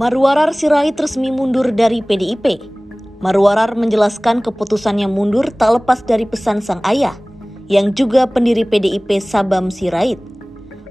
Marwarar Sirait resmi mundur dari PDIP. Marwarar menjelaskan keputusannya mundur tak lepas dari pesan sang ayah, yang juga pendiri PDIP Sabam Sirait.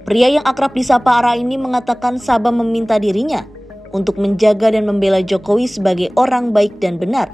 Pria yang akrab disapa Ara ini mengatakan Sabam meminta dirinya untuk menjaga dan membela Jokowi sebagai orang baik dan benar.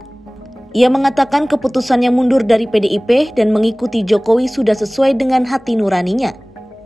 Ia mengatakan keputusannya mundur dari PDIP dan mengikuti Jokowi sudah sesuai dengan hati nuraninya.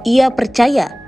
Ia percaya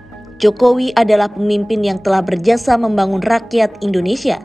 Jokowi adalah pemimpin yang telah berjasa membangun rakyat Indonesia.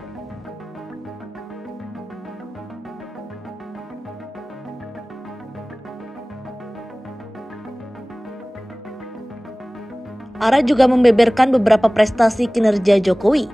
Ara juga membeberkan beberapa prestasi kinerja Jokowi,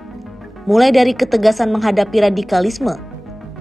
mulai dari ketegasan menghadapi radikalisme,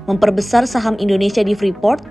memperbesar saham Indonesia di Freeport,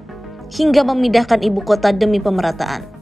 hingga memindahkan ibu kota demi pemerataan.